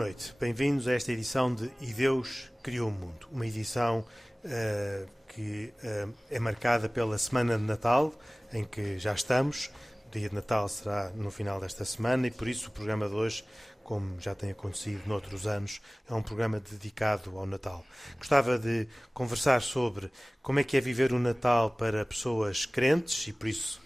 Boa noite, bem-vindos a esta edição de E Deus Criou o Mundo, uma edição uh, que uh, é marcada pela Semana de Natal, em que já estamos. O dia de Natal será no final desta semana e por isso o programa de hoje como já tem acontecido noutros anos, é um programa dedicado ao Natal. Gostava de conversar sobre como é que é viver o Natal para pessoas crentes, e por isso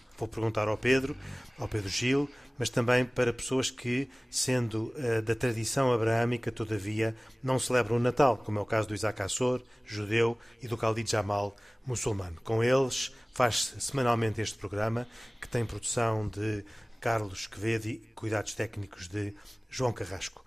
vou perguntar ao Pedro, ao Pedro Gil, mas também para pessoas que, sendo uh, da tradição abraâmica, todavia, não celebram o Natal, como é o caso do Isaac Assor, judeu, e do Khalid Jamal, muçulmano. Com eles faz-se semanalmente este programa, que tem produção de Carlos Quevedo e cuidados técnicos de João Carrasco.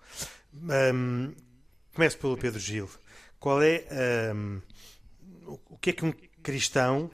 Um, começo pelo Pedro Gil. Qual é um, o que é que um cristão,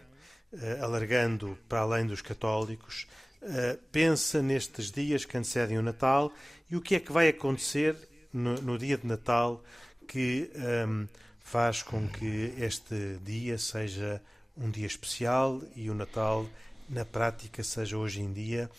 uh, alargando para além dos católicos, uh, pensa nestes dias que antecedem o Natal e o que é que vai acontecer no, no dia de Natal que um, faz com que este dia seja um dia especial e o Natal, na prática, seja hoje em dia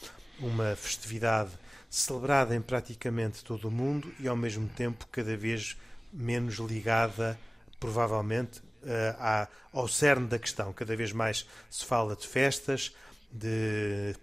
uma festividade celebrada em praticamente todo o mundo e ao mesmo tempo cada vez menos ligada, provavelmente, uh, ao cerne da questão. Cada vez mais se fala de festas, de,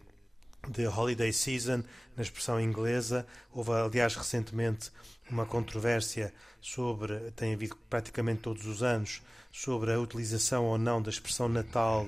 de holiday season, na expressão inglesa. Houve, aliás, recentemente uma controvérsia sobre, tem havido praticamente todos os anos, sobre a utilização ou não da expressão Natal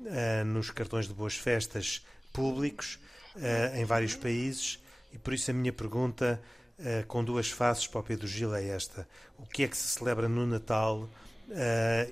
uh, nos cartões de boas festas públicos uh, em vários países e por isso a minha pergunta, uh, com duas faces para o Pedro Gil, é esta: o que é que se celebra no Natal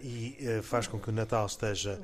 e faz com que o Natal esteja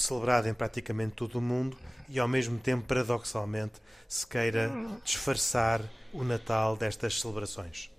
celebrado em praticamente todo o mundo e ao mesmo tempo, paradoxalmente, se queira disfarçar o Natal destas celebrações?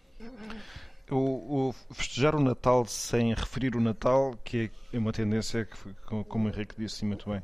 O, o, festejar o Natal sem referir o Natal, que é uma tendência que, como o Henrique disse muito bem,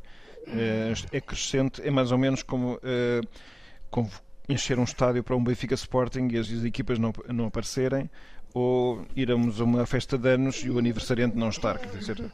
é, é crescente, é mais ou menos como, é, como encher um estádio para um Benfica Sporting e as, as equipas não, não aparecerem, ou irmos a uma festa de anos e o aniversariante não estar. Quer dizer,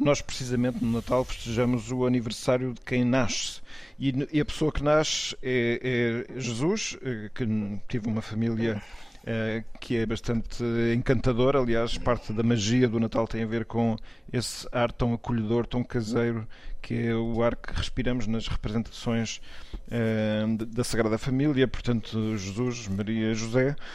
nós precisamente no Natal festejamos o aniversário de quem nasce. E, e a pessoa que nasce é, é Jesus, eh, que tive uma família eh, que é bastante encantador. Aliás, parte da magia do Natal tem a ver com esse ar tão acolhedor, tão caseiro, que é o ar que respiramos nas representações eh, da Sagrada Família, portanto, Jesus, Maria, José.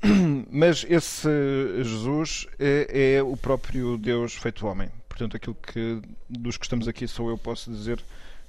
Mas esse Jesus é, é o próprio Deus feito homem. Portanto, aquilo que dos que estamos aqui sou eu posso dizer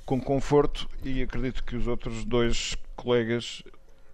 com conforto e acredito que os outros dois colegas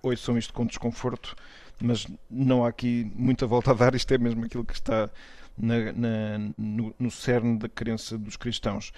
ouçam isto com desconforto mas não há aqui muita volta a dar, isto é mesmo aquilo que está na, na, no, no cerne da crença dos cristãos.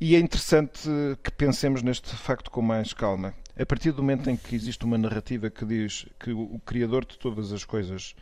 E é interessante que pensemos neste facto com mais calma. A partir do momento em que existe uma narrativa que diz que o Criador de todas as coisas,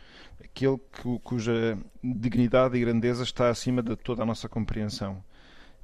aquele cuja dignidade e grandeza está acima de toda a nossa compreensão,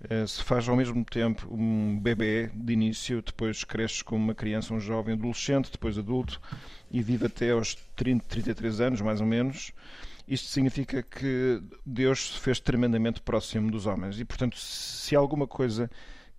eh, se faz ao mesmo tempo um bebê de início, depois cresce como uma criança, um jovem, adolescente, depois adulto, e vive até aos 30, 33 anos, mais ou menos, isto significa que Deus se fez tremendamente próximo dos homens. E, portanto, se alguma coisa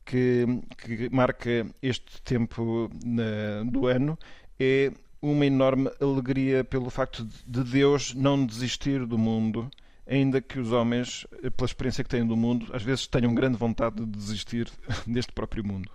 que, que marca este tempo na, do ano, é uma enorme alegria pelo facto de Deus não desistir do mundo, ainda que os homens, pela experiência que têm do mundo, às vezes tenham grande vontade de desistir deste próprio mundo.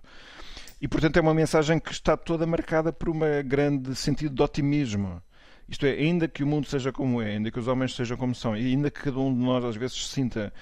E, portanto, é uma mensagem que está toda marcada por um grande sentido de otimismo. Isto é, ainda que o mundo seja como é, ainda que os homens sejam como são, e ainda que cada um de nós às vezes se sinta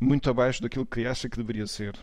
muito abaixo daquilo que acha que deveria ser,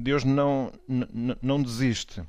Deus não, não desiste.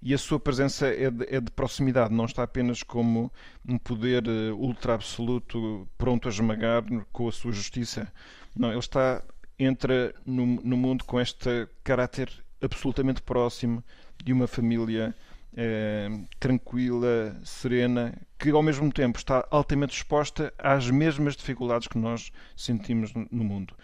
E a sua presença é de, é de, proximidade, não está apenas como um poder eh, ultra absoluto pronto a esmagar com a sua justiça. Não, ele está entra no, no mundo com este caráter absolutamente próximo de uma família eh, tranquila, serena, que ao mesmo tempo está altamente exposta às mesmas dificuldades que nós sentimos no mundo.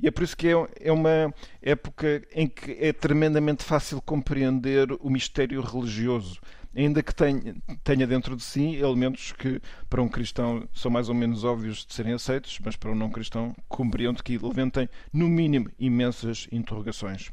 E é por isso que é, é uma época em que é tremendamente fácil compreender o mistério religioso, ainda que tenha, tenha, dentro de si elementos que para um cristão são mais ou menos óbvios de serem aceitos, mas para um não cristão compreendo que levantem, no mínimo, imensas interrogações.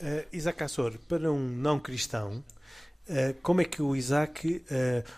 Uh, Isaac Assor, para um não cristão, uh, como é que o Isaac uh,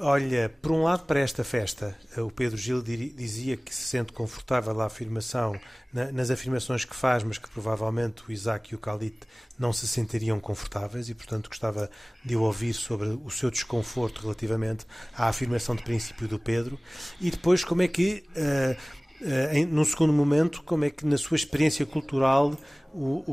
olha, por um lado, para esta festa, o Pedro Gil dizia que se sente confortável na afirmação, nas afirmações que faz, mas que provavelmente o Isaac e o Khalid não se sentiriam confortáveis e, portanto, gostava de ouvir sobre o seu desconforto relativamente à afirmação de princípio do Pedro. E depois, como é que, uh, uh, em, num segundo momento, como é que na sua experiência cultural o, o,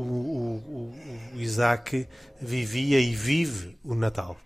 o, o Isaac vivia e vive o Natal?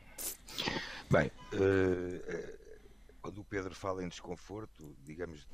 Bem, uh, quando o Pedro fala em desconforto, digamos,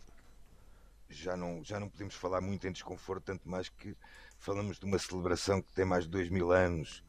já não, já não podemos falar muito em desconforto, tanto mais que falamos de uma celebração que tem mais de dois mil anos.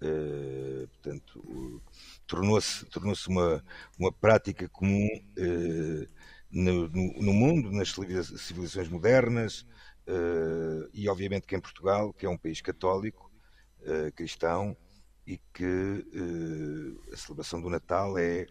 Uh, portanto, uh, tornou-se tornou uma, uma prática comum uh, no, no, no, mundo, nas civilizações modernas, e obviamente que em Portugal, que é um país católico, cristão, e que uh, a celebração do Natal é,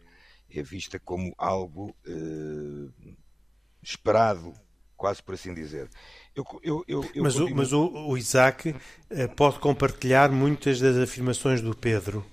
é vista como algo uh, esperado, quase por assim dizer. Eu, eu, eu, mas, continuo... o, mas o, o Isaac uh, pode compartilhar muitas das afirmações do Pedro,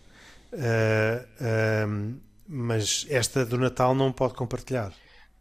mas esta do Natal não pode compartilhar.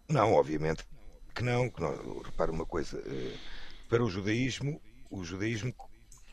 Não, obviamente que não. Que não. Repara uma coisa: para o judaísmo, o judaísmo,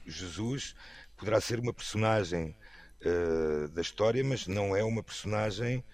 Jesus poderá ser uma personagem uh, da história, mas não é uma personagem,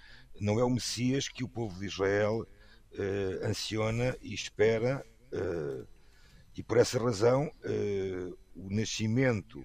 não é o Messias que o povo de Israel uh, anciona e espera. Uh, e por essa razão, o nascimento,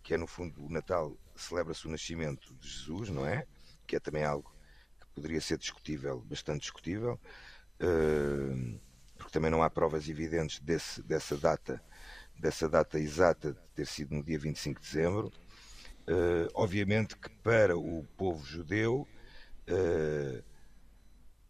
que é no fundo o Natal, celebra-se o nascimento de Jesus, não é? Que é também algo que poderia ser discutível, bastante discutível, porque também não há provas evidentes desse, dessa data dessa data exata de ter sido no dia 25 de dezembro. Uh, obviamente que para o povo judeu uh,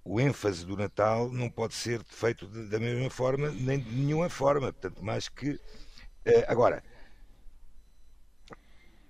o ênfase do Natal não pode ser feito de, da mesma forma, nem de nenhuma forma. Portanto, mais que. Uh, agora,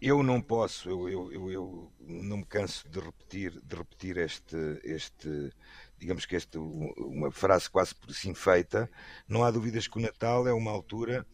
eu não posso, eu, eu, eu, eu, não me canso de repetir, de repetir este, este digamos que esta uma frase quase por assim feita. Não há dúvidas que o Natal é uma altura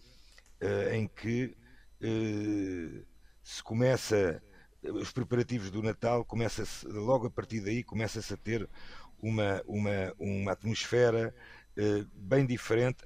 em que se começa os preparativos do Natal começa logo a partir daí começa-se a ter uma uma uma atmosfera uh, bem diferente.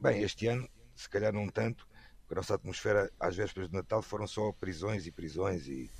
Bem este ano se calhar não tanto a nossa atmosfera às vésperas de Natal foram só prisões e prisões e,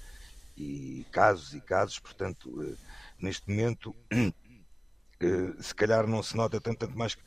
e casos e casos. Portanto neste momento se calhar não se nota tanto tanto mais que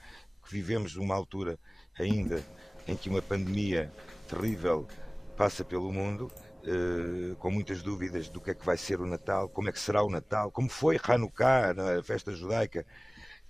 vivemos numa altura ainda em que uma pandemia terrível passa pelo mundo, uh, com muitas dúvidas do que é que vai ser o Natal, como é que será o Natal, como foi Hanukkah, a festa judaica,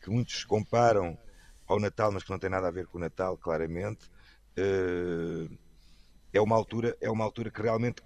que muitos comparam ao Natal, mas que não tem nada a ver com o Natal, claramente. Uh, é uma altura é uma altura que realmente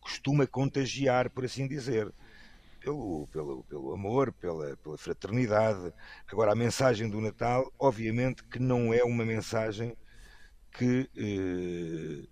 costuma contagiar, por assim dizer, pelo, pelo, pelo amor, pela, pela fraternidade. Agora, a mensagem do Natal, obviamente que não é uma mensagem que eh,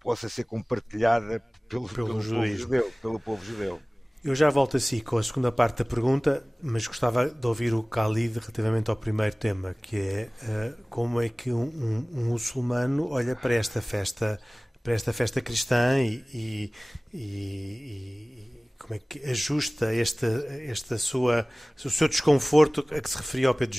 possa ser compartilhada pelo, pelo, pelo povo judeu, pelo povo judeu. Eu já volto a si com a segunda parte da pergunta, mas gostava de ouvir o Khalid relativamente ao primeiro tema, que é uh, como é que um, um, um, muçulmano olha para esta festa, para esta festa cristã e, e, e, e como é que ajusta esta, esta sua, o seu desconforto a que se referia ao Pedro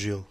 Gil.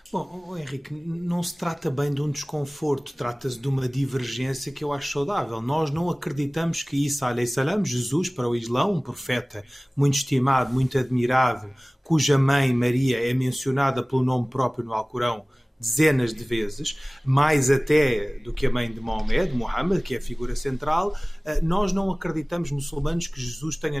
Bom, Henrique, não se trata bem de um desconforto, trata-se de uma divergência que eu acho saudável. Nós não acreditamos que Isa salam, Jesus para o Islão, um profeta muito estimado, muito admirado, cuja mãe Maria é mencionada pelo nome próprio no Alcorão dezenas de vezes, mais até do que a mãe de Maomé, de Muhammad, que é a figura central, eh, nós não acreditamos muçulmanos que Jesus tenha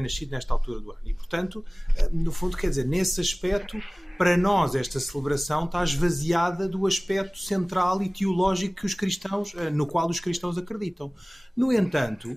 nascido nesta altura do ano. E, portanto, eh, no fundo, quer dizer, nesse aspecto, para nós esta celebração está esvaziada do aspecto central e teológico que os cristãos, eh, no qual os cristãos acreditam. No entanto,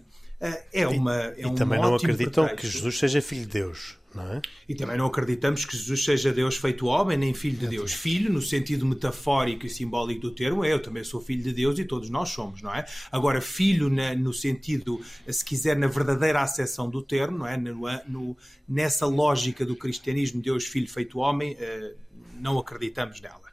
é uma. É e um também não acreditam pretexto. que Jesus seja filho de Deus. É? E também não acreditamos que Jesus seja Deus feito homem, nem filho de Deus. Filho, no sentido metafórico e simbólico do termo, é eu também sou filho de Deus e todos nós somos, não é? Agora, filho na, no sentido, se quiser, na verdadeira acessão do termo, não é? No, no, nessa lógica do cristianismo, Deus, filho feito homem, uh, não acreditamos nela.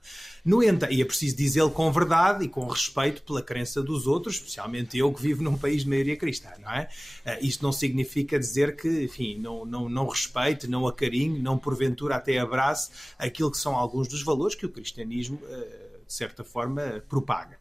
No entanto, e é preciso dizê-lo com verdade e com respeito pela crença dos outros, especialmente eu que vivo num país de maioria cristã, não é? Uh, isto não significa dizer que, enfim, não, não, não respeite, não acarinhe, não porventura até abrace aquilo que são alguns dos valores que o cristianismo, uh, de certa forma, propaga.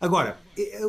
Agora,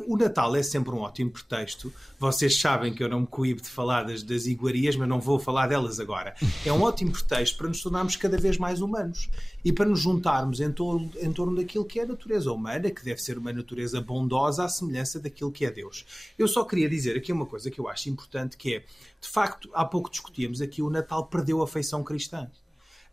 o Natal é sempre um ótimo pretexto. Vocês sabem que eu não me coíbo de falar das, das iguarias, mas não vou falar delas agora. É um ótimo pretexto para nos tornarmos cada vez mais humanos e para nos juntarmos em torno, em torno daquilo que é a natureza humana, que deve ser uma natureza bondosa à semelhança daquilo que é Deus. Eu só queria dizer aqui uma coisa que eu acho importante, que é, de facto, há pouco discutíamos aqui, o Natal perdeu a feição cristã.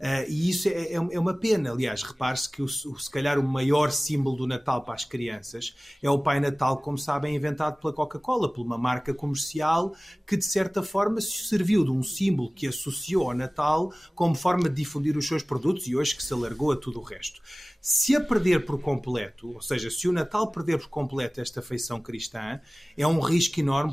Uh, e isso é, é, é, uma pena. Aliás, repare-se que o, o, se calhar o maior símbolo do Natal para as crianças é o Pai Natal, como sabem, inventado pela Coca-Cola, por uma marca comercial que, de certa forma, se serviu de um símbolo que associou ao Natal como forma de difundir os seus produtos e hoje que se alargou a tudo o resto. Se a perder por completo, ou seja, se o Natal perder por completo esta feição cristã, é um risco enorme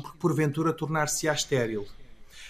porque, porventura, tornar-se-á estéril.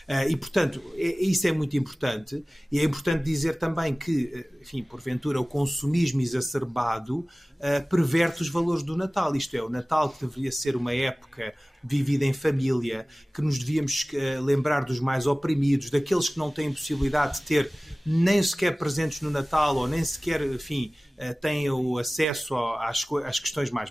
Uh, e, portanto, é, isso é muito importante. E é importante dizer também que, eh, enfim, porventura, o consumismo exacerbado uh, perverte os valores do Natal. Isto é, o Natal que deveria ser uma época vivida em família, que nos devíamos uh, lembrar dos mais oprimidos, daqueles que não têm possibilidade de ter nem sequer presentes no Natal ou nem sequer, enfim, têm o acesso às, às, questões mais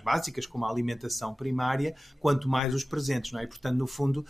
básicas, como a alimentação primária, quanto mais os presentes, não é? E, portanto, no fundo,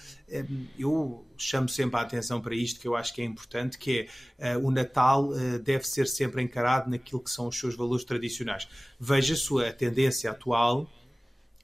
eu chamo sempre a atenção para isto, que eu acho que é importante, que é uh, o Natal deve ser sempre encarado naquilo que são os seus valores tradicionais. Veja a tendência atual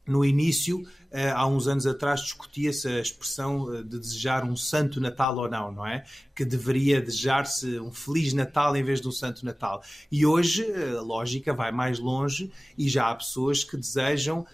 no início, eh, há uns anos atrás, discutia-se a expressão de desejar um Santo Natal ou não, não é? Que deveria desejar-se um Feliz Natal em vez de um Santo Natal. E hoje a lógica vai mais longe e já há pessoas que desejam,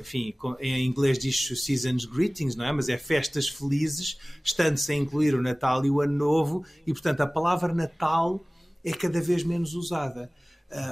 enfim, em inglês diz Season's Greetings, não é? Mas é festas felizes, estando-se a incluir o Natal e o Ano Novo, e portanto a palavra Natal é cada vez menos usada.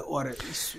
ora, isso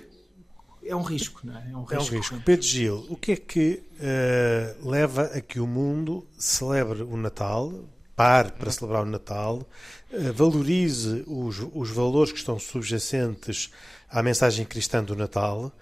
é um risco, não é? É um risco. É um risco. Pedro Gil, o que é que uh, leva a que o mundo celebre o Natal, pare para celebrar o Natal, uh, valorize os, os valores que estão subjacentes à mensagem cristã do Natal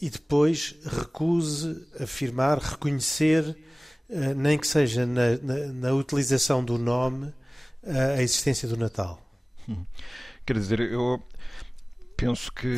e depois recuse afirmar, reconhecer, uh, nem que seja na, na, na utilização do nome, a existência do Natal? Hum. Quer dizer, eu penso que.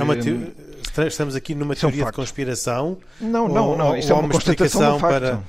É estamos aqui numa teoria é um de conspiração? Não, não, ou, não. Isto é uma, uma constatação para.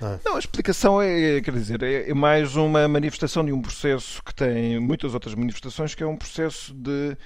Não. não. a explicação é, quer dizer, é, é mais uma manifestação de um processo que tem muitas outras manifestações, que é um processo de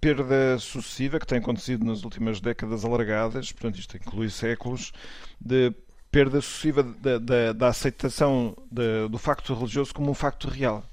perda sucessiva que tem acontecido nas últimas décadas alargadas, portanto, isto inclui séculos, de perda sucessiva da, da, da aceitação de, do facto religioso como um facto real.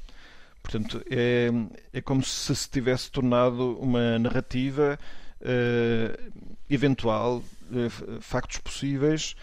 Portanto, é, é como se se tivesse tornado uma narrativa uh, eventual, uh, factos possíveis,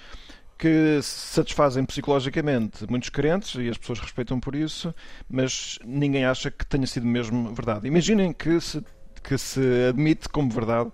que satisfazem psicologicamente muitos crentes e as pessoas respeitam por isso, mas ninguém acha que tenha sido mesmo verdade. Imaginem que se, que se admite como verdade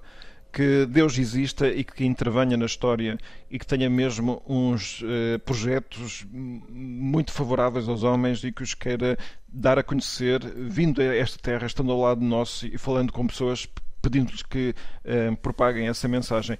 que Deus exista e que intervenha na história e que tenha mesmo uns uh, projetos muito favoráveis aos homens e que os queira dar a conhecer, vindo a esta terra, estando ao lado nosso e falando com pessoas pedindo-lhes que uh, propaguem essa mensagem.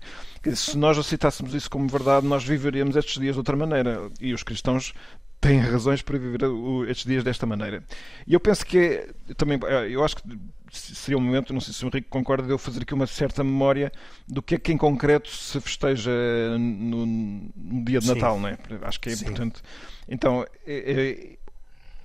Se nós aceitássemos isso como verdade, nós viveríamos estes dias de outra maneira. E os cristãos têm razões para viver estes dias desta maneira. E eu penso que é, também, eh, eu acho que seria um momento, não sei se o Henrique concorda, de eu fazer aqui uma certa memória do que é que em concreto se festeja no, no dia de Sim. Natal, não é? Acho que é Sim. importante. Então, é, é,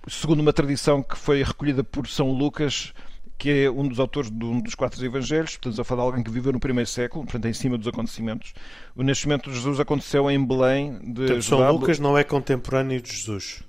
segundo uma tradição que foi recolhida por São Lucas, que é um dos autores de um dos quatro evangelhos, portanto, a falar de alguém que viveu no primeiro século, portanto, em cima dos acontecimentos. O nascimento de Jesus aconteceu em Belém de portanto, São Lucas não é contemporâneo de Jesus.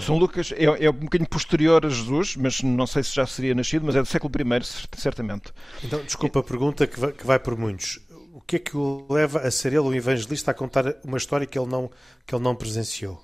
São Lucas é, é, um bocadinho posterior a Jesus, mas não sei se já seria nascido, mas é do século I, certamente. Então, desculpa a pergunta que vai, que vai por muitos. O que é que o leva a ser ele um evangelista a contar uma história que ele não, que ele não presenciou?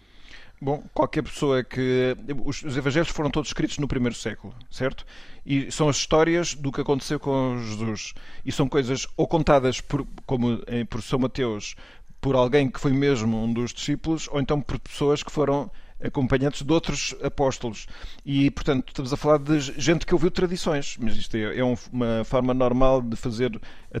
Bom, qualquer pessoa que. Os, os, evangelhos foram todos escritos no primeiro século, certo? E são as histórias do que aconteceu com Jesus. E são coisas ou contadas por, como por São Mateus por alguém que foi mesmo um dos discípulos, ou então por pessoas que foram acompanhantes de outros apóstolos. E, portanto, estamos a falar de gente que ouviu tradições, mas isto é, é uma forma normal de fazer a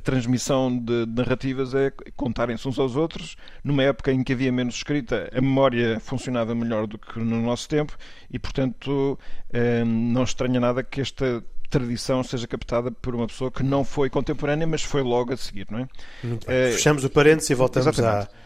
transmissão de narrativas, é contarem-se uns aos outros. Numa época em que havia menos escrita, a memória funcionava melhor do que no nosso tempo e, portanto, eh, não estranha nada que esta tradição seja captada por uma pessoa que não foi contemporânea, mas foi logo a seguir, não é? é Fechamos o parênteses e voltamos exatamente. a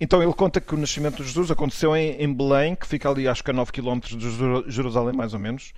então ele conta que o nascimento de Jesus aconteceu em, em Belém, que fica ali acho que a 9 km de Jerusalém, mais ou menos,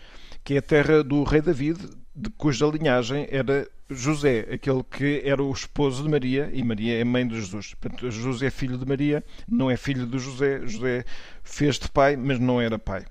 que é a terra do rei David, de cuja linhagem era José, aquele que era o esposo de Maria, e Maria é mãe de Jesus. Portanto, Jesus é filho de Maria, não é filho de José. José fez de pai, mas não era pai.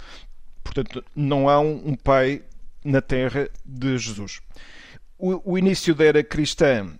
Portanto, não há um, um pai na terra de Jesus. O, o início da era cristã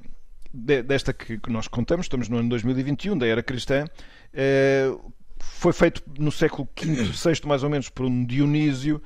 desta que nós contamos, estamos no ano 2021, da era cristã, eh, foi feito no século V, VI mais ou menos, por um Dionísio,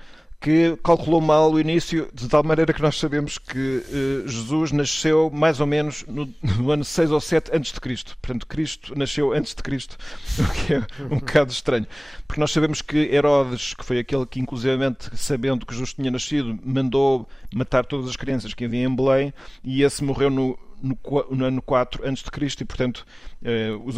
que calculou mal o início, de tal maneira que nós sabemos que uh, Jesus nasceu mais ou menos no, no, ano 6 ou 7 antes de Cristo. Portanto, Cristo nasceu antes de Cristo, o que é um bocado estranho. Porque nós sabemos que Herodes, que foi aquele que, inclusivamente, sabendo que Jesus tinha nascido, mandou matar todas as crianças que havia em Belém, e esse morreu no, no, no ano 4 antes de Cristo e, portanto, uh, os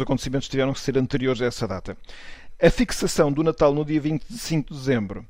acontecimentos tiveram que ser anteriores a essa data. A fixação do Natal no dia 25 de dezembro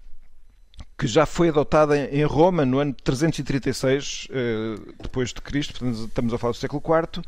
que já foi adotada em Roma no ano 336 uh, depois de Cristo, portanto estamos a falar do século IV,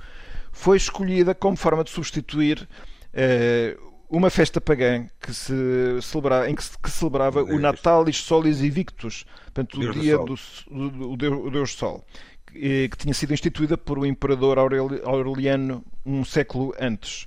foi escolhida como forma de substituir uh, uma festa pagã que se celebra, em que se que celebrava o Natalis Solis Invictus, portanto o dia do, do, do, do Deus Sol que, que tinha sido instituída por o imperador Aureliano um século antes.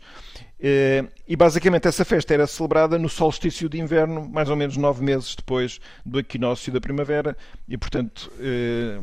Eh, e basicamente essa festa era celebrada no solstício de inverno, mais ou menos nove meses depois do equinócio da primavera, e portanto, eh,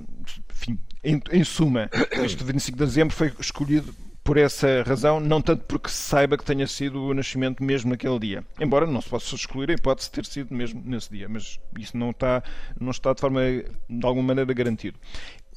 enfim, em, em suma, este 25 de dezembro foi escolhido por essa razão, não tanto porque se saiba que tenha sido o nascimento mesmo naquele dia. Embora não se possa excluir a hipótese de ter sido mesmo nesse dia, mas isso não está, não está de forma, de alguma maneira, garantido.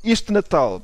Este Natal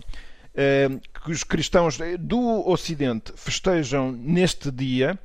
eh, que os cristãos do Ocidente festejam neste dia,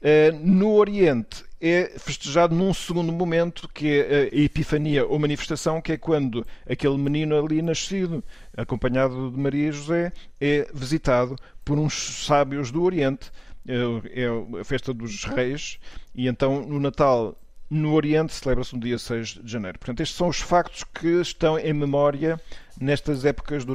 eh, no Oriente é festejado num segundo momento, que é a Epifania ou manifestação, que é quando aquele menino ali nascido, acompanhado de Maria e José, é visitado por uns sábios do Oriente. É a festa dos reis, e então no Natal no Oriente celebra-se no dia 6 de janeiro. Portanto, estes são os factos que estão em memória nestas épocas do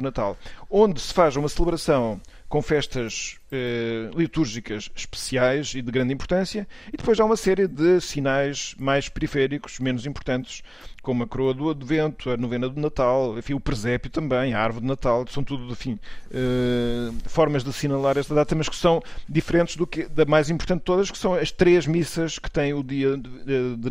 Natal, onde se faz uma celebração com festas eh, litúrgicas especiais e de grande importância, e depois há uma série de sinais mais periféricos, menos importantes, como a coroa do Advento, a novena do Natal, enfim, o presépio também, a árvore de Natal, são tudo, enfim, eh, formas de assinalar esta data, mas que são diferentes do que da mais importante de todas, que são as três missas que tem o dia de, de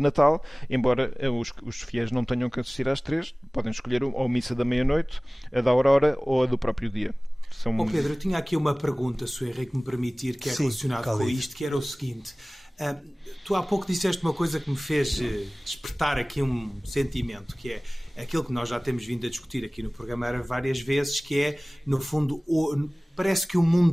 Natal, embora eh, os, os, fiéis não tenham que assistir às três, podem escolher ou a missa da meia-noite, a da aurora ou a do próprio dia. São... Oh Pedro, eu tinha aqui uma pergunta, se o Henrique me permitir, que é Sim, relacionado com isto, que era o seguinte. Uh, tu há pouco disseste uma coisa que me fez uh, despertar aqui um sentimento, que é aquilo que nós já temos vindo a discutir aqui no programa várias vezes, que é, no fundo, o, parece que o mundo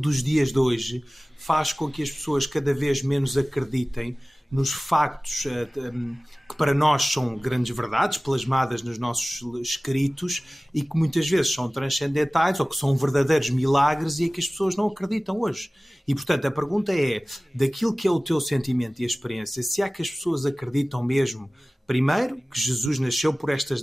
dos dias de hoje faz com que as pessoas cada vez menos acreditem nos factos uh, um, que para nós são grandes verdades, plasmadas nos nossos escritos e que muitas vezes são transcendentais ou que são verdadeiros milagres e é que as pessoas não acreditam hoje. E portanto a pergunta é: daquilo que é o teu sentimento e a experiência, se há que as pessoas acreditam mesmo Primeiro, que Jesus nasceu por estas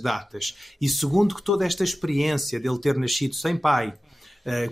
datas, e segundo, que toda esta experiência dele ter nascido sem pai,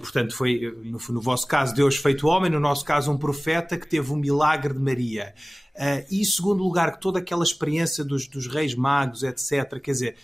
portanto, foi no, no, vosso caso Deus feito homem, no nosso caso um profeta que teve um milagre de Maria. Uh, e, em segundo lugar, que toda aquela experiência dos, dos reis magos, etc., quer dizer,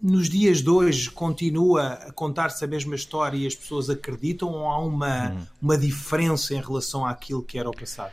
nos dias de hoje continua a contar-se a mesma história e as pessoas acreditam ou há uma, hum. uma diferença em relação àquilo que era o passado?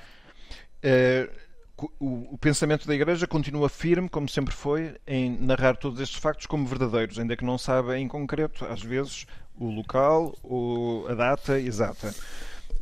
Uh, o, o, pensamento da Igreja continua firme, como sempre foi, em narrar todos estes factos como verdadeiros, ainda que não saiba em concreto, às vezes, o local ou a data exata.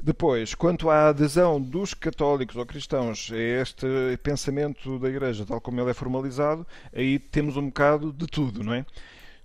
Depois, quanto à adesão dos católicos ou cristãos a este pensamento da Igreja, tal como ele é formalizado, aí temos um bocado de tudo, não é?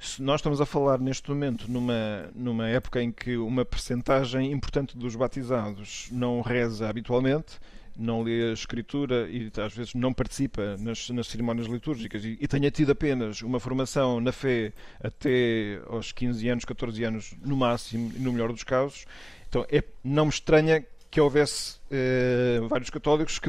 Se nós estamos a falar neste momento numa, numa época em que uma percentagem importante dos batizados não reza habitualmente, não lê a escritura e às vezes não participa nas, nas cerimónias litúrgicas e, e, tenha tido apenas uma formação na fé até aos 15 anos, 14 anos no máximo, no melhor dos casos, então é, não me estranha que houvesse eh, vários católicos que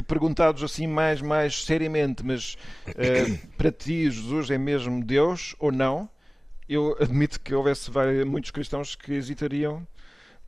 perguntados assim mais, mais seriamente, mas eh, para ti Jesus é mesmo Deus ou não? Eu admito que houvesse vários, muitos cristãos que hesitariam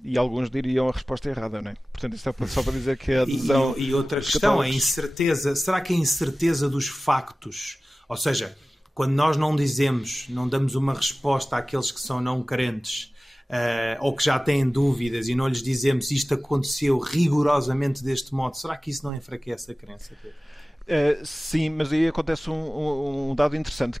e alguns diriam a resposta errada, não é? Portanto, isto é só para dizer que a adesão. E, e outra questão, a incerteza. Será que a incerteza dos factos, ou seja, quando nós não dizemos, não damos uma resposta àqueles que são não crentes uh, ou que já têm dúvidas e não lhes dizemos isto aconteceu rigorosamente deste modo, será que isso não enfraquece a crença? Uh, sim, mas aí acontece um, um, um dado interessante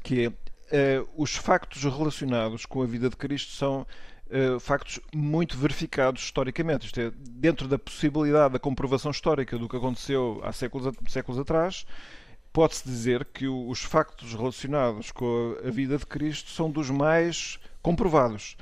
que é uh, os factos relacionados com a vida de Cristo são uh, factos muito verificados historicamente. Isto é, dentro da possibilidade da comprovação histórica do que aconteceu há séculos, séculos atrás, pode-se dizer que os factos relacionados com a vida de Cristo são dos mais comprovados.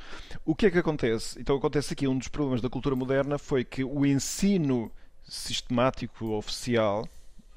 O que é que acontece? Então acontece aqui um dos problemas da cultura moderna foi que o ensino sistemático oficial,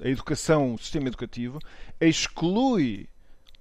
a educação, o sistema educativo, exclui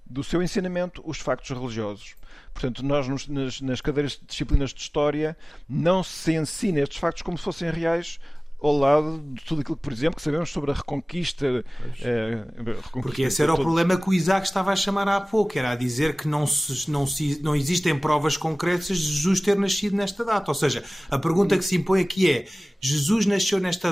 do seu ensinamento os factos religiosos. Portanto, nós nas, nas cadeiras de disciplinas de História não se ensina estes factos como se fossem reais ao lado de tudo aquilo que, por exemplo, que sabemos sobre a reconquista. Eh, reconquista Porque esse era o problema que o Isaac estava a chamar há pouco, era a dizer que não, se, não, se, não existem provas concretas de Jesus ter nascido nesta data. Ou seja, a pergunta que se impõe aqui é: Jesus nasceu nesta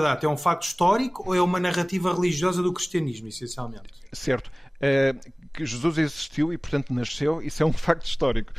data, é um facto histórico ou é uma narrativa religiosa do cristianismo, essencialmente? Certo. Uh, que Jesus existiu e, portanto, nasceu, isso é um facto histórico.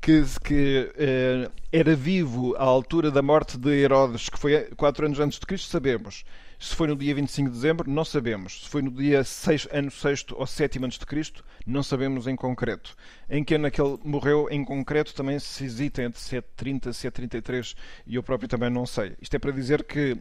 Que, que uh, era vivo à altura da morte de Herodes, que foi quatro anos antes de Cristo, sabemos. Se foi no dia 25 de dezembro, não sabemos. Se foi no dia 6, ano 6 ou 7 antes de Cristo, não sabemos em concreto. Em que ano é que ele morreu em concreto também se hesita entre 730 e 733 e eu próprio também não sei. Isto é para dizer que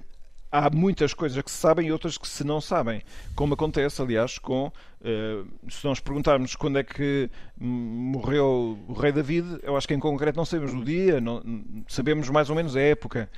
há muitas coisas que se sabem e outras que se não sabem. Como acontece, aliás, com. Uh, se nós perguntarmos quando é que morreu o rei David, eu acho que em concreto não sabemos o dia, não, sabemos mais ou menos a época.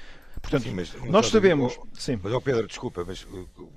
Portanto, sim, mas, nós sabemos. Oh, sim. Mas, oh Pedro, desculpa, mas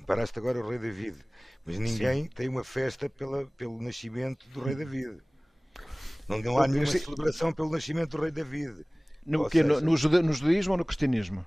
paraste agora o rei David. Mas ninguém sim. tem uma festa pela, pelo nascimento do rei David. Não, não há nenhuma celebração pelo nascimento do rei David. No, que, seja... no, no judaísmo ou no cristianismo?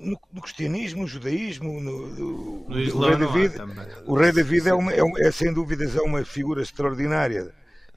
No, no, cristianismo, no judaísmo, no, no, Islã, o rei David, o rei David é, uma, é, um, é, sem dúvidas é uma figura extraordinária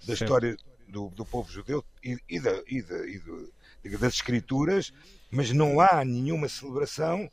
da Sim. história do, do, povo judeu e, e, da, e, da, e do, das escrituras, mas não há nenhuma celebração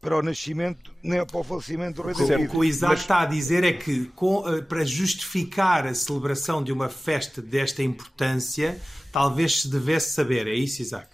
para o nascimento nem para o falecimento do rei David. O que o Isaac mas... está a dizer é que com, eh, para justificar a celebração de uma festa desta importância, talvez se devesse saber, é isso, Isaac?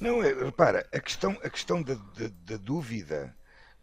Não, é, repara, a questão, a questão da, da, da, dúvida,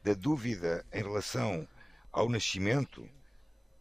da dúvida em relação ao nascimento,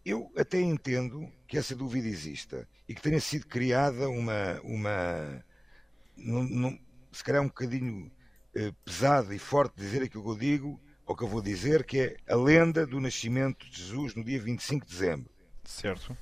eu até entendo que essa dúvida exista e que tenha sido criada uma, uma num, num, se calhar um bocadinho eh, pesado e forte dizer aquilo que eu digo, ou que eu vou dizer, que é a lenda do nascimento de Jesus no dia 25 de dezembro. Certo.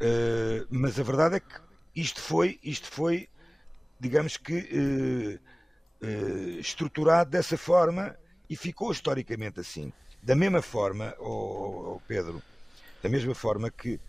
Uh, mas a verdade é que isto foi, isto foi digamos que, eh, eh, estruturado dessa forma e ficou historicamente assim. Da mesma forma, oh, oh, Pedro, da mesma forma que,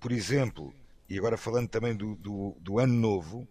por exemplo, e agora falando também do, do, do Ano Novo,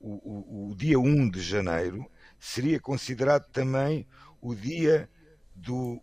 o, o, o, dia 1 de janeiro seria considerado também o dia do.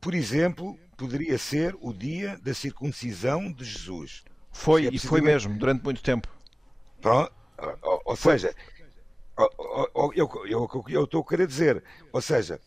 Por exemplo, poderia ser o dia da circuncisão de Jesus. Foi, é e foi mesmo, durante muito tempo. Pronto, ou, ou seja, eu, eu, estou a querer dizer, ou seja,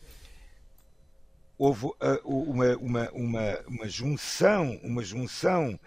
houve uh, uma, uma, uma, uma junção, uma junção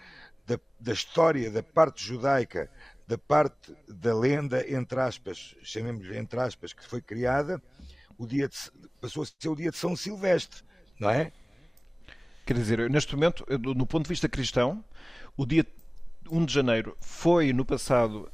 da, da história da parte judaica, da parte da lenda, entre aspas, chamemos-lhe entre aspas, que foi criada, o dia de, passou a ser o dia de São Silvestre, não é? Quer dizer, neste momento, no ponto de vista cristão, o dia 1 de janeiro foi no passado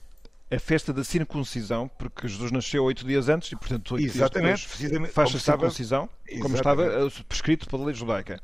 a festa da circuncisão, porque Jesus nasceu oito dias antes e, portanto, oito Exatamente, dias depois faz a circuncisão, como estava eh, prescrito pela lei judaica.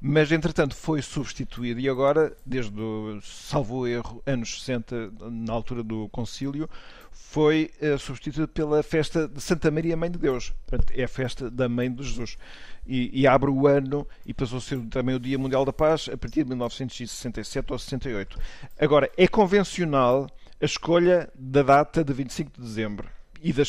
Mas, entretanto, foi substituído e agora, desde o salvo erro, anos 60, na altura do concílio, foi uh, substituído pela festa de Santa Maria, Mãe de Deus. Portanto, é a festa da Mãe de Jesus. E, e, abre o ano e passou a ser também o Dia Mundial da Paz a partir de 1967 ou 68. Agora, é convencional a escolha da data de 25 de dezembro e das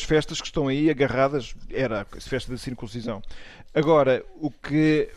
festas que estão aí agarradas, era a festa da circuncisão. Agora, o que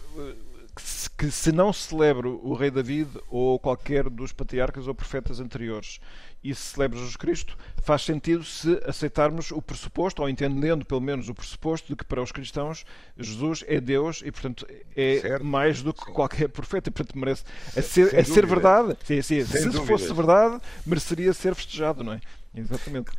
que se não celebra o rei David ou qualquer dos patriarcas ou profetas anteriores e se celebra Jesus Cristo, faz sentido se aceitarmos o pressuposto, ou entendendo pelo menos o pressuposto, de que para os cristãos Jesus é Deus e, portanto, é certo. mais do que sim. qualquer profeta. E, portanto, merece. A ser, a ser verdade, sim, sim, se fosse verdade, mereceria ser festejado, não é? Exatamente.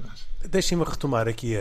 Deixem-me retomar aqui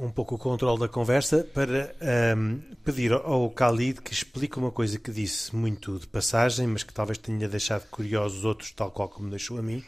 um pouco o controle da conversa para um, pedir ao Khalid que explique uma coisa que disse muito de passagem, mas que talvez tenha deixado curiosos outros, tal qual como deixou a mim,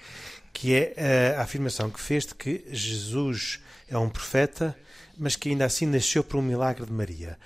que é a afirmação que fez de que Jesus é um profeta, mas que ainda assim nasceu por um milagre de Maria.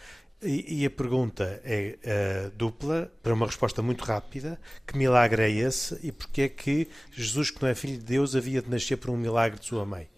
E, e a pergunta é uh, dupla, para uma resposta muito rápida: que milagre é esse e porque é que Jesus, que não é filho de Deus, havia de nascer por um milagre de sua mãe?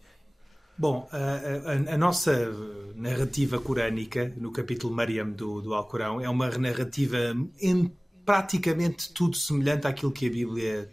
Bom, a, a, a, nossa narrativa corânica, no capítulo Mariam do, do Alcorão, é uma narrativa praticamente tudo semelhante àquilo que a Bíblia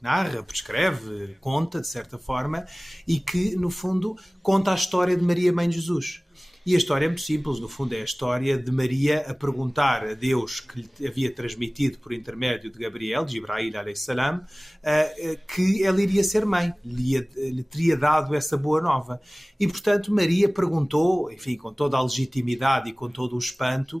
narra, prescreve, conta, de certa forma, e que, no fundo, conta a história de Maria, mãe de Jesus. E a história é muito simples, no fundo é a história de Maria a perguntar a Deus que lhe havia transmitido por intermédio de Gabriel, de Ibrahim salam, eh, eh, que ela iria ser mãe, lhe, lhe teria dado essa boa nova. E portanto Maria perguntou, enfim, com toda a legitimidade e com todo o espanto,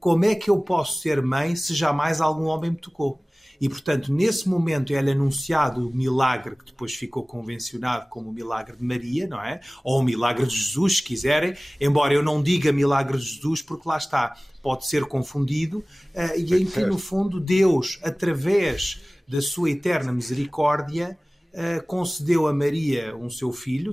como é que eu posso ser mãe se jamais algum homem me tocou? E, portanto, nesse momento é-lhe anunciado o milagre que depois ficou convencionado como o milagre de Maria, não é? Ou o milagre de Jesus, se quiserem, embora eu não diga milagre de Jesus, porque lá está, pode ser confundido, uh, e em que, no fundo, Deus, através da sua eterna misericórdia, uh, concedeu a Maria um seu filho,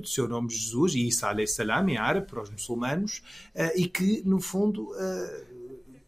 de seu nome Jesus, e Isa salam em árabe, para os muçulmanos, uh, e que, no fundo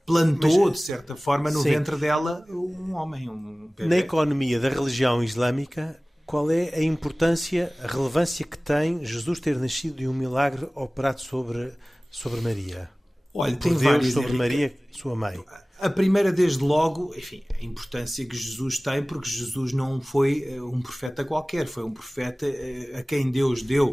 plantou, Mas, de certa forma, no sim. ventre dela um homem. Um Na economia da religião islâmica, qual é a importância, a relevância que tem Jesus ter nascido de um milagre operado sobre, sobre Maria? Olha, Por tem Deus várias, sobre Maria, sua mãe. A primeira, desde logo, enfim, a importância que Jesus tem, porque Jesus não foi eh, um profeta qualquer, foi um profeta eh, a quem Deus deu,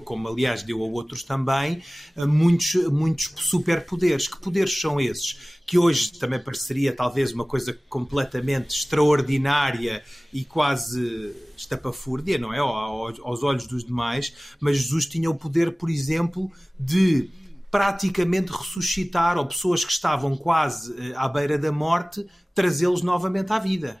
como aliás deu a outros também, eh, muitos, muitos superpoderes. Que poderes são esses? Que hoje também pareceria talvez uma coisa completamente extraordinária e quase estapafúrdia, não é? Aos olhos dos demais, mas Jesus tinha o poder, por exemplo, de praticamente ressuscitar, ou pessoas que estavam quase eh, à beira da morte, trazê-los novamente à vida.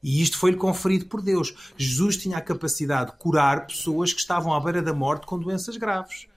E isto foi-lhe conferido por Deus. Jesus tinha a capacidade de curar pessoas que estavam à beira da morte com doenças graves.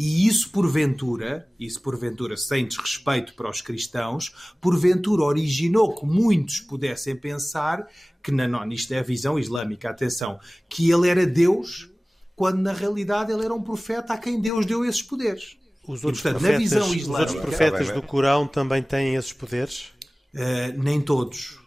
E isso, porventura, isso porventura sem desrespeito para os cristãos, porventura originou que muitos pudessem pensar que, não, isto é a visão islâmica, atenção, que ele era Deus, quando na realidade ele era um profeta a quem Deus deu esses poderes. Os outros, e, portanto, profetas, na visão islâmica, os outros profetas do Corão também têm esses poderes? Uh, nem todos.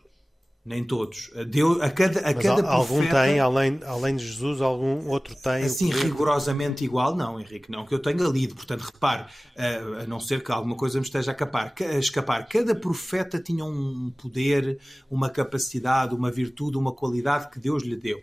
Nem todos. Deu, a cada, a Mas cada algum profeta, tem, além, além de Jesus, algum outro tem? Assim, rigorosamente igual, não, Henrique, não, que eu tenha lido. Portanto, repare, uh, a não ser que alguma coisa me esteja a escapar, a escapar, cada profeta tinha um poder, uma capacidade, uma virtude, uma qualidade que Deus lhe deu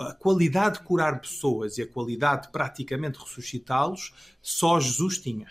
a qualidade de curar pessoas e a qualidade de praticamente ressuscitá-los, só Jesus tinha.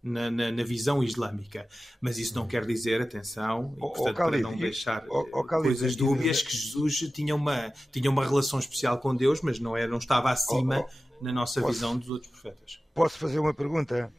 Na, na, na, visão islâmica. Mas isso não quer dizer, atenção, e, portanto, para não deixar coisas dúbias, que Jesus tinha uma, tinha uma relação especial com Deus, mas não, era, não estava acima na nossa posso, visão dos outros profetas. Posso fazer uma pergunta?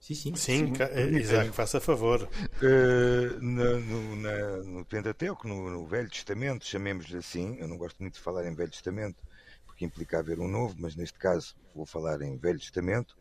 Sim, sim. Sim, sim. Isaac, faça favor. Uh, no, na, no Pentateuco, no, no, Velho Testamento, chamemos-lhe assim, eu não gosto muito de falar em Velho Testamento, porque implica haver um novo, mas neste caso vou falar em Velho Testamento.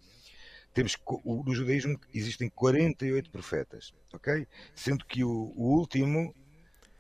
Temos, no judaísmo existem 48 profetas, ok? Sendo que o, o último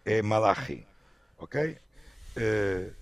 é Malachi, ok? Uh,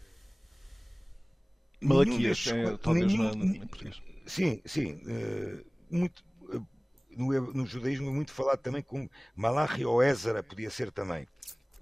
Malaquias, é, talvez nenhum, em português. Sim, sim. Uh, muito, uh, no, no, judaísmo é muito falado também com Malachi ou Ézara, podia ser também.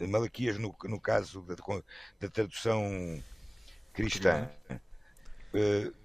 Malaquias, no, no caso da, da tradução cristã. Uh,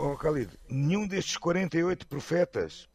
oh, Khalid, nenhum destes 48 profetas,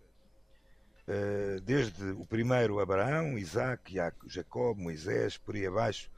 uh, desde o primeiro Abraão, Isaac, Jacob, Moisés, por aí abaixo,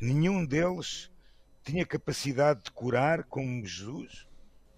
nenhum deles tinha capacidade de curar como Jesus?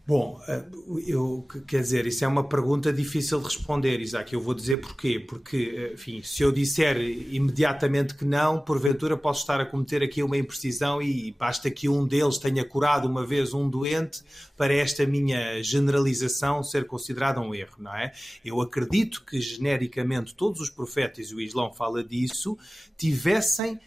Bom, eh, eu, quer dizer, isso é uma pergunta difícil de responder, Isaac. Eu vou dizer porquê. Porque, enfim, se eu disser imediatamente que não, porventura posso estar a cometer aqui uma imprecisão e basta que um deles tenha curado uma vez um doente para esta minha generalização ser considerada um erro, não é? Eu acredito que, genericamente, todos os profetas, e o Islão fala disso, tivessem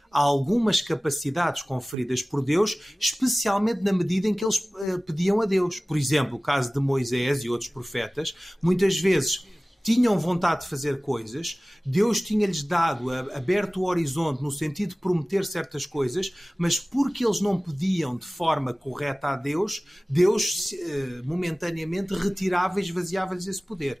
algumas capacidades conferidas por Deus, especialmente na medida em que eles uh, pediam a Deus. Por exemplo, o caso de Moisés e outros profetas, muitas vezes tinham vontade de fazer coisas, Deus tinha-lhes dado, aberto o horizonte no sentido de prometer certas coisas, mas porque eles não pediam de forma correta a Deus, Deus eh, momentaneamente retirava e esvaziava-lhes esse poder.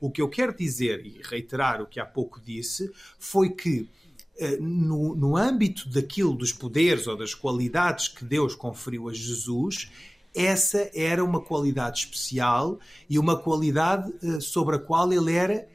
O que eu quero dizer, e reiterar o que há pouco disse, foi que eh, no, no âmbito daquilo dos poderes ou das qualidades que Deus conferiu a Jesus, essa era uma qualidade especial e uma qualidade uh, sobre a qual ele era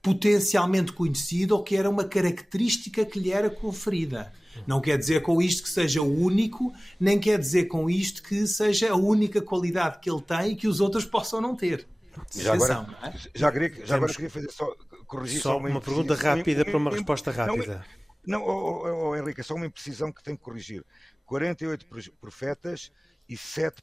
potencialmente conhecido ou que era uma característica que lhe era conferida. Não quer dizer com isto que seja o único, nem quer dizer com isto que seja a única qualidade que ele tem e que os outros possam não ter. Já agora, é? já, queria, já agora queria fazer só corrigir só, só uma, uma pergunta rápida para uma resposta rápida. Não, oh, oh, oh, Henrique, é só uma imprecisão que tenho que corrigir. 48 profetas e 7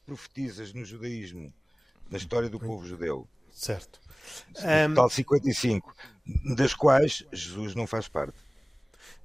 profetisas no judaísmo, na história do povo judeu. Certo. Total 55, das quais Jesus não faz parte.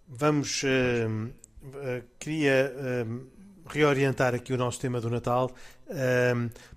Vamos. Uh, uh, queria uh, reorientar aqui o nosso tema do Natal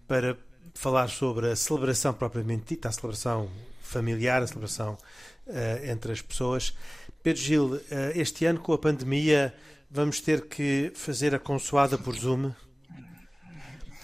para falar sobre a celebração propriamente dita, a celebração familiar, a celebração entre as pessoas. Pedro Gil, eh, este ano com a pandemia vamos ter que fazer a consoada por Zoom?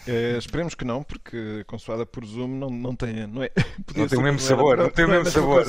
É, esperemos que não, porque a consoada por Zoom não, não tem, não é, não tem o mesmo sabor, não, não tem o mesmo sabor.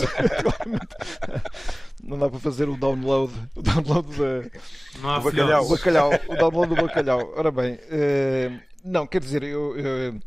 não dá para fazer o download, o download da, do bacalhau. bacalhau, o download do bacalhau. Ora bem, uh, não, quer dizer, eu, eu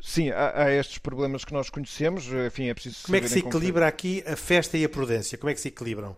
Sim, há, há, estes problemas que nós conhecemos, enfim, é preciso Como é que se equilibra aqui a festa e a prudência? Como é que se equilibram?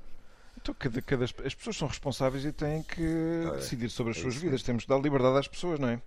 Então, cada, cada, as pessoas são responsáveis e têm que ah, decidir sobre as é suas vidas. Temos de dar liberdade às pessoas, não é?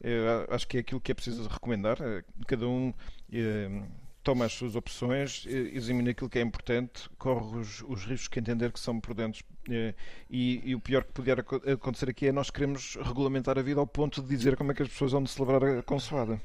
Eu acho que é aquilo que é preciso recomendar. Eh, cada um eh, toma as suas opções, examina aquilo que é importante, corre os, os riscos que entender que são prudentes. Eh, e, e, o pior que puder acontecer aqui é nós queremos regulamentar a vida ao ponto de dizer como é que as pessoas vão celebrar a consoada.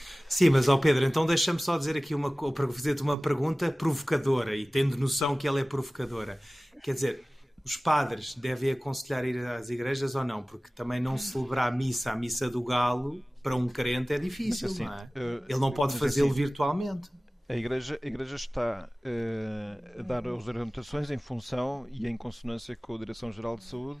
Sim, mas ao Pedro, então deixa-me só dizer aqui uma fazer-te uma pergunta provocadora e tendo noção que ela é provocadora. Quer dizer, os padres devem aconselhar ir às igrejas ou não? Porque também não celebrar a missa, a missa do galo, para um crente é difícil, assim, não é? Uh, Ele não pode fazê-lo assim, virtualmente. A igreja, a igreja está uh, a dar as orientações em função e em consonância com a Direção-Geral de Saúde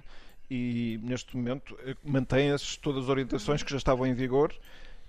e neste momento uh, mantém-se todas as orientações que já estavam em vigor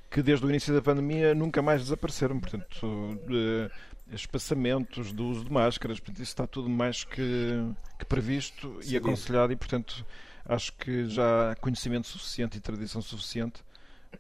que desde o início da pandemia nunca mais desapareceram. Portanto, uh, espaçamentos do uso de máscaras, portanto, isso está tudo mais que, que previsto Sim, e aconselhado, e portanto, acho que já há conhecimento suficiente e tradição suficiente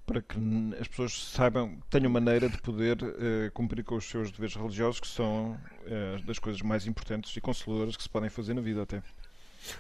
para que as pessoas saibam, tenham maneira de poder uh, cumprir com os seus deveres religiosos, que são uh, das coisas mais importantes e consoladoras que se podem fazer na vida até.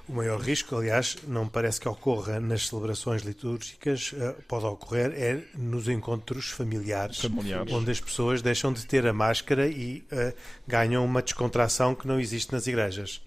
O maior risco, aliás, não parece que ocorra nas celebrações litúrgicas, eh, pode ocorrer é nos encontros familiares, familiares. onde as pessoas deixam de ter a máscara e uh, ganham uma descontração que não existe nas igrejas.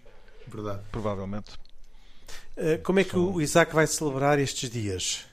Verdade. Provavelmente. Uh, como é que o Isaac vai celebrar estes dias?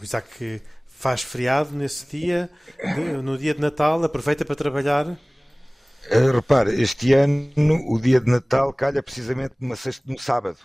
O Isaac faz feriado nesse dia, no dia de Natal, aproveita para trabalhar? Uh, repare, este ano o dia de Natal calha precisamente numa sexta, num sábado.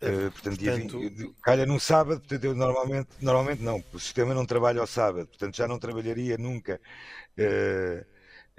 Uh, portanto, portanto... 20, calha num sábado, portanto, eu normalmente, normalmente não, o sistema não trabalha ao sábado, portanto já não trabalharia nunca uh,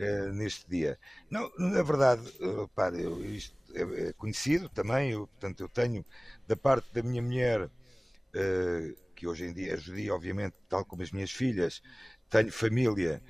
uh, neste dia. Não, na verdade, repare, eu, isto é, é, conhecido também, eu, portanto, eu tenho da parte da minha mulher, que hoje em dia é judia, obviamente, tal como as minhas filhas, tenho família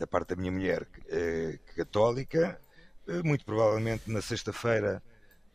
da parte da minha mulher uh, católica, uh, muito provavelmente na sexta-feira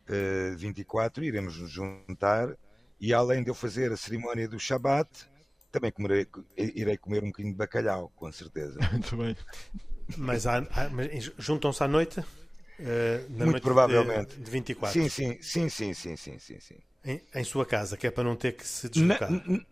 uh, 24 iremos nos juntar e além de eu fazer a cerimónia do Shabat, também comerei, irei comer um bocadinho de bacalhau, com certeza. Muito bem. Mas, mas juntam-se à noite? Uh, Muito noite provavelmente. De, de 24. Sim, sim, sim, sim, sim, sim, sim, sim. Em, em, sua casa, que é para não ter que se deslocar.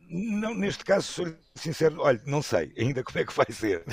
não, neste caso, sou sincero, olha, não sei ainda como é que vai ser.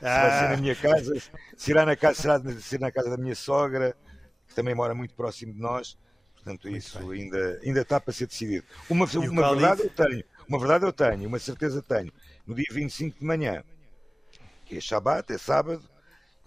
Se ah. vai ser na minha casa, se irá na casa, será ser na casa da minha sogra, que também mora muito próximo de nós. Portanto, muito isso ainda, ainda está para ser decidido. Uma, uma verdade eu tenho, uma verdade eu tenho, uma certeza tenho. No dia 25 de manhã, que é Shabat, é sábado,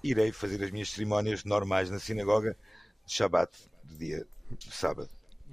irei fazer as minhas cerimónias normais na sinagoga de Shabat, do dia de sábado.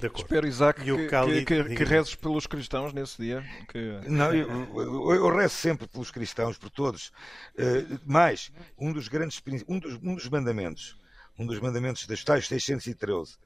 Espero, Isaac, que, Cali, que, que, que, rezes pelos cristãos nesse dia. Que... Não, eu, eu, eu, rezo sempre pelos cristãos, por todos. Uh, mais, um dos grandes um dos, um dos mandamentos, um dos mandamentos das tais 613,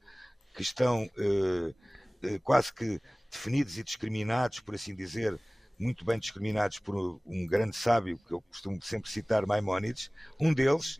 que estão uh, uh, quase que definidos e discriminados, por assim dizer, muito bem discriminados por um grande sábio que eu costumo sempre citar, Maimónides, um deles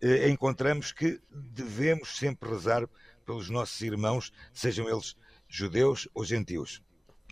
eh, encontramos que devemos sempre rezar pelos nossos irmãos, sejam eles judeus ou gentios.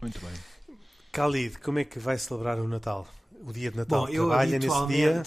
Muito bem. Khalid, como é que vai celebrar o Natal? O dia de Natal? Bom, eu Trabalha nesse dia?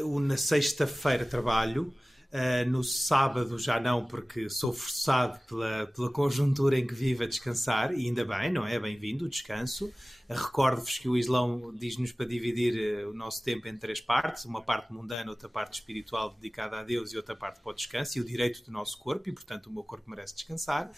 Uh, na sexta-feira trabalho, Uh, no sábado já não, porque sou forçado pela, pela conjuntura em que vivo a descansar, e ainda bem, não é? Bem-vindo o descanso. Uh, Recordo-vos que o Islão diz-nos para dividir uh, o nosso tempo em três partes: uma parte mundana, outra parte espiritual dedicada a Deus e outra parte para o descanso e o direito do nosso corpo, e portanto o meu corpo merece descansar.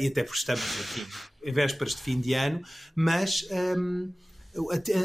e até porque estamos, enfim, em vésperas de fim de ano, mas. Um,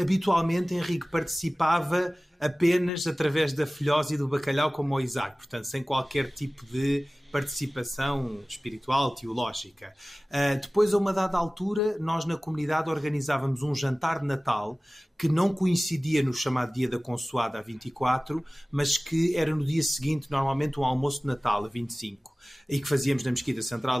habitualmente Henrique participava apenas através da filhose e do bacalhau como o Isaac, portanto sem qualquer tipo de participação espiritual, teológica. Uh, depois, a uma dada altura, nós na comunidade organizávamos um jantar de Natal que não coincidia no chamado dia da consoada a 24, mas que era no dia seguinte, normalmente um almoço de Natal a 25 e que fazíamos na Mesquita Central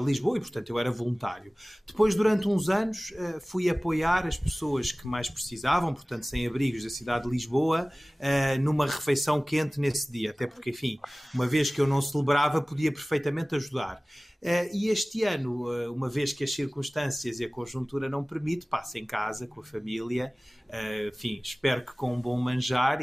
de Lisboa e, portanto, eu era voluntário. Depois, durante uns anos, eh, fui apoiar as pessoas que mais precisavam, portanto, sem abrigos da cidade de Lisboa, eh, numa refeição quente nesse dia, até porque, enfim, uma vez que eu não celebrava, podia perfeitamente ajudar. Uh, e este ano, uh, uma vez que as circunstâncias e a conjuntura não permite, passo em casa com a família. Uh, enfim, espero que com um bom manjar,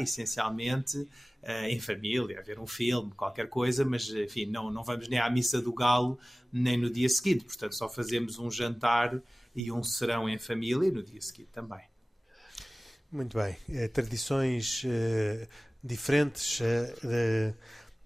essencialmente, em família, a ver um filme, qualquer coisa, mas enfim, não, não vamos nem à missa do galo nem no dia seguinte. Portanto, só fazemos um jantar e um serão em família no dia seguinte também. Muito bem. tradições diferentes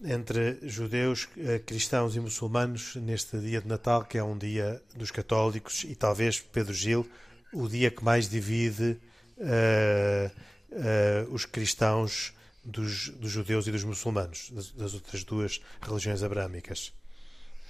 entre judeus, eh, cristãos e muçulmanos neste dia de Natal, que é um dia dos católicos e talvez, Pedro Gil, o dia que mais divide uh, uh, os cristãos dos, dos, judeus e dos muçulmanos, das, das, outras duas religiões abrâmicas.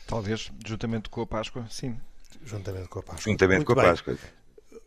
Talvez, juntamente com a Páscoa, sim. Juntamente com a Páscoa. Juntamente muito com a bem. Páscoa.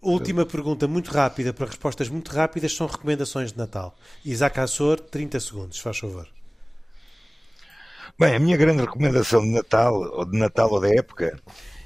Última pergunta, muito rápida, para respostas muito rápidas, são recomendações de Natal. Isaac Assor, 30 segundos, faz favor. Bem, a minha grande recomendação de Natal, ou de Natal ou da época,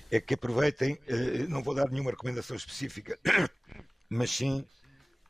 é que aproveitem, eh, não vou dar nenhuma recomendação específica, mas sim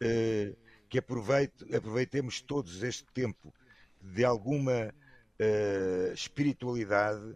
eh, que aproveite, aproveitemos todos este tempo de alguma eh, espiritualidade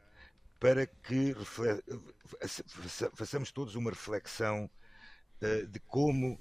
para que façamos todos uma reflexão de como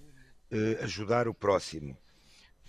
ajudar o próximo.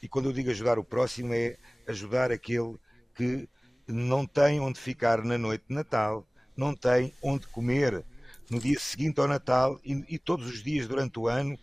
E quando eu digo ajudar o próximo, é ajudar aquele que não tem onde ficar na noite de Natal, não tem onde comer no dia seguinte ao Natal e, e todos os dias durante o ano,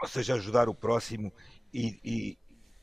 ou seja, ajudar o próximo e, e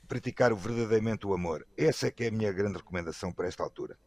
praticar verdadeiramente o amor. Essa é que é a minha grande recomendação para esta altura.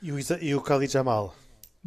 E o, e o Khalid Jamal?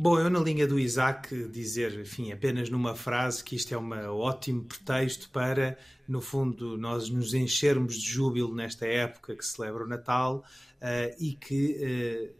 Bom, eu na linha do Isaac dizer, enfim, apenas numa frase que isto é um ótimo pretexto para, no fundo, nós nos enchermos de júbilo nesta época que celebra o Natal uh, e que uh,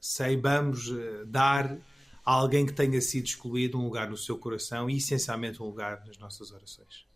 saibamos uh, dar a alguém que tenha sido excluído um lugar no seu coração e essencialmente um lugar nas nossas orações.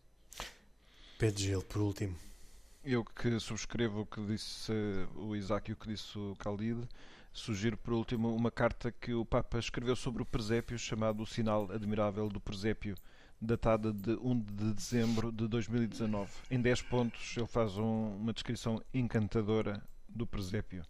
Pedro Gil, por último. Eu que subscrevo o que disse o Isaac e o que disse o Khalid Sugiro, por último, uma carta que o Papa escreveu sobre o presépio, chamado O Sinal Admirável do Presépio, datada de 1 de dezembro de 2019. Em 10 pontos, ele faz um, uma descrição encantadora do presépio.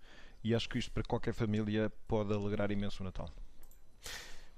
E acho que isto, para qualquer família, pode alegrar imenso o Natal.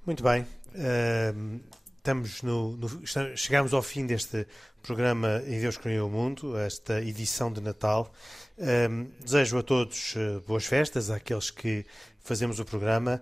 Muito bem. Uh, estamos no, no, chegamos ao fim deste programa Em Deus Criou o Mundo, esta edição de Natal. Um, desejo a todos uh, boas festas, àqueles que fazemos o programa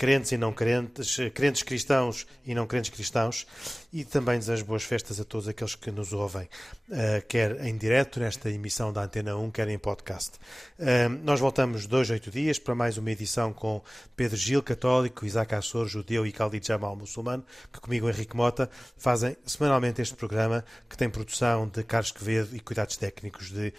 crentes e não crentes, crentes cristãos e não crentes cristãos, e também desejo boas festas a todos aqueles que nos ouvem, uh, quer em direto nesta emissão da Antena 1, quer em podcast. Uh, nós voltamos dois, oito dias para mais uma edição com Pedro Gil, católico, Isaac Assor, judeu e Khalid Jamal, muçulmano, que comigo, Henrique Mota, fazem semanalmente este programa que tem produção de Carlos Quevedo e cuidados técnicos de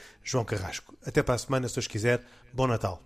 João Carrasco. Até para a semana, se Deus quiser. Bom Natal.